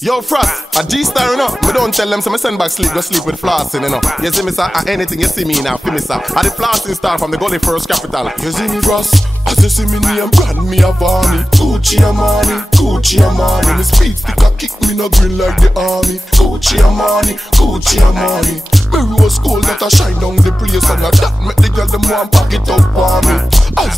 Yo, Frass, a G-star, you know. Me don't tell them, so me send back sleep, go sleep with flossing, you know. You see me, sir, and anything you see me now, feel me, sir. I the flossing star from the Gully First Capital. You see me, Frass, as you see me name, brand me a Varney. Gucci Armani, Gucci Armani. Me speed stick a kick me no green like the army. Gucci Armani, Gucci Armani. Me rose gold that a shine down the place and a that make the girl them want pack it up on me. As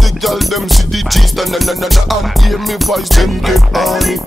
the girl them see the G stand and and and and hear me voice them get honey. The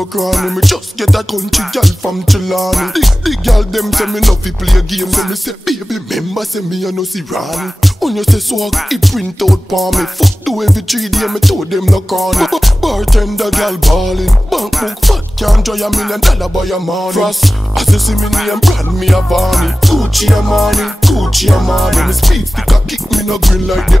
cranny Me just get a country girl from Chilani. The, the girl them say me no fi play a game So me say baby member say me a no see Ronnie When you say swag it print out for me. Fuck do every three day me told them no corny Bartender girl ballin' Bank book fat can't try a million dollar by a money Frass as you see me name brand me a Varney Gucci Armani, Gucci Armani Me speed stick a kick me no green like the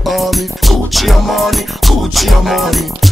army. Gucci Armani, Gucci Armani Me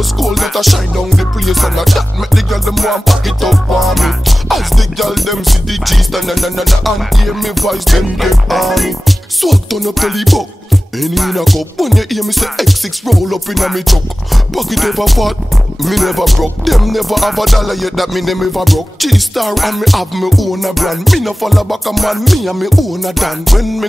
rose gold that a shine down the place And a that make the girl them want pack it up on me. As the girl them see the G stand and, and, and, and hear me voice them get honey Swag turn up he buck Henny in a cup, when you hear me say X6 roll up in a me truck. Pocket ever fat, me never broke. Them never have a dollar yet that me them ever broke. G-Star and me have me own a brand. Me no follow back a man, me and me own a dan. When me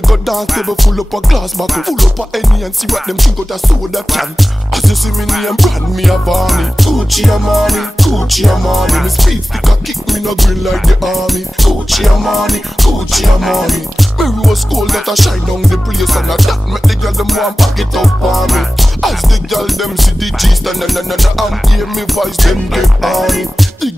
go dance, table full up a glass bottle. Full up a Henny and see what them think out a soda can. As you see me name brand, me a Varney Gucci Armani, Gucci Armani Me speed stick a kick, me no green like the army. Gucci Armani, Gucci Armani Me rose gold that a shine down the place And a that make the girl them want pack it up on me. As the girl them see the G stand and, and, and, and hear me voice them get honey The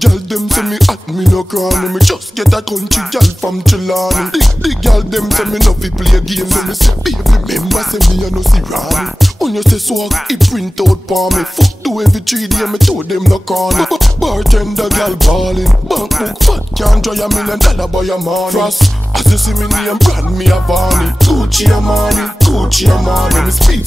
girl them say me at me no cranny Me just get a country girl from Chilani. The, the girl them say me no fi play a game So me say baby remember say me a no see Ronnie When you say swag it print out for me. Fuck do every three day me told them no corny Bartender girl ballin' Bank book fat can't try a million dollar by a money. Frass. As you see me name brand me a Varney Gucci Armani, Gucci Armani Me speed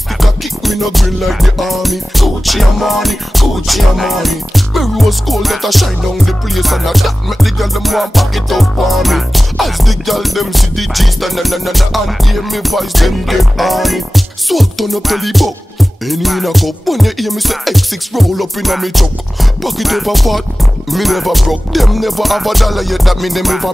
stick a kick me no green like the army. Gucci Armani, Gucci Armani Me rose gold that a shine down the place And a that make the girl them want pack it up on me. As the girl them see the G stand and, and, and, and hear me voice them get honey Swag turn up till he buck Henny in a cup, when you hear me say X6 roll up in a me truck. Pocket ever fat, me never broke. Them never have a dollar yet that me them ever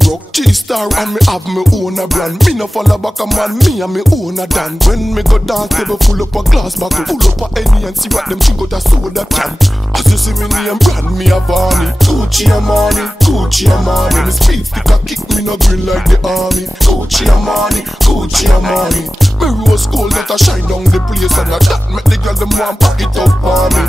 broke. G-Star and me have me own a brand. Me no follow back a man, me and me own a dan When me go dance, table full up a glass bottle. Full up a Henny and see what them think out a soda can. As you see me name brand, me a Varney Gucci Armani, Gucci Armani Me speed stick a kick, me no green like the army. Gucci Armani, Gucci Armani Me rose gold that a shine down the place And a that make the girl them want pack it up on me.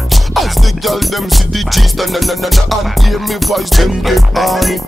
As the girl them see the G stand and, and, and, and hear me voice them get honey